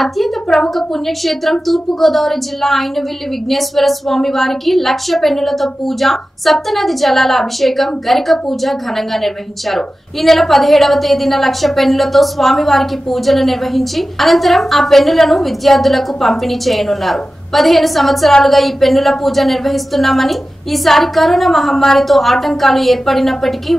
అత్యంత ప్రముఖ పుణ్యక్షేత్రం తూర్పుగోదావరి జిల్లా అయినవిల్లి విఘ్నేశ్వర స్వామి వారికి లక్ష పెన్నులతో పూజ సప్తనది జలాల అభిషేకం గరిక పూజ ఘనంగా నిర్వహించారు. ఈ నెల పదిహేడవ తేదీన లక్ష పెన్నులతో స్వామి వారికి పూజలు నిర్వహించి అనంతరం ఆ పెన్నులను విద్యార్థులకు పంపిణీ చేయనున్నారు. పదిహేను సంవత్సరాలుగా ఈ పెన్నుల పూజ నిర్వహిస్తున్నామని ఈసారి కరోనా మహమ్మారితో ఆటంకాలు ఏర్పడినప్పటికీ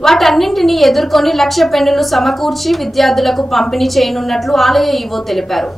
వాటన్నింటినీ ఎదుర్కొని లక్ష పెన్నులు సమకూర్చి విద్యార్థులకు పంపిణీ చేయనున్నట్లు ఆలయ ఈవో తెలిపారు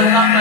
Thank you.